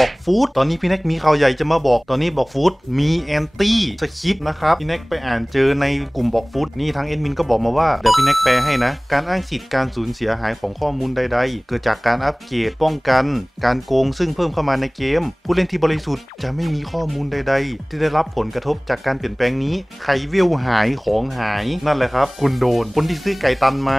บอกฟูดตอนนี้พี่แน็กมีข่าวใหญ่จะมาบอก ตอนนี้บอกฟูดมีแอนตี้สคริปต์นะครับพี่แน็กไปอ่านเจอในกลุ่มบอกฟูดนี่ทางเอ็ดมินก็บอกมาว่าเดี๋ยวพี่แน็กแปลให้นะ การอ้างสิทธิ์การสูญเสียหายของข้อมูลใด ๆ เกิดจากการอัปเกรดป้องกัน การโกงซึ่งเพิ่มเข้ามาในเกม ผู้เล่นที่บริสุทธิ์จะไม่มีข้อมูลใด ๆ ที่ได้รับผลกระทบจากการเปลี่ยนแปลงนี้ใครเวลหายของหายนั่นแหละครับ คุณโดนคนที่ซื้อไก่ตันมา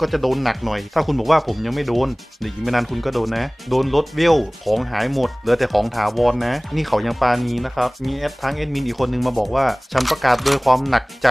ก็จะโดนหนักหน่อย ถ้าคุณบอกว่าผมยังไม่โดนเดี๋ยวอีกไม่นานคุณก็โดนนะ โดนลดเวลของหายหมดเหลือแต่ของถาวรนะ นี่เขายังปรานีนะครับ มีแอดทั้งแอดมินอีกคนนึงมาบอกว่า ฉันประกาศโดยความหนักใจ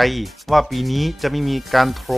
ว่าปีนี้จะไม่มีการโทร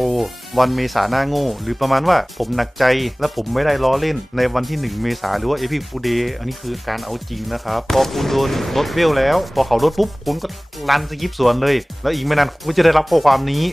วันเมษาหน้าโง่ หรือประมาณว่าผมหนักใจและผมไม่ได้ล้อเล่นในวันที่ 1 เมษาหรือว่าเอพิฟูเดย์อันนี้คือการเอาจริงนะครับพอคุณโดนลดเวลแล้ว พอเขาลดปุ๊บคุณก็ run skip สวนเลย แล้วอีกไม่นานคุณจะได้รับข้อความนี้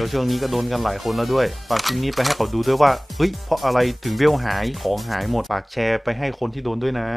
แล้วช่วงนี้ก็โดนกันหลายคนแล้วด้วย ฝากคลิปนี้ไปให้เขาดูด้วยว่า เฮ้ย เพราะอะไรถึงเวลหายของหายหมด ฝากแชร์ไปให้คนที่โดนด้วยนะ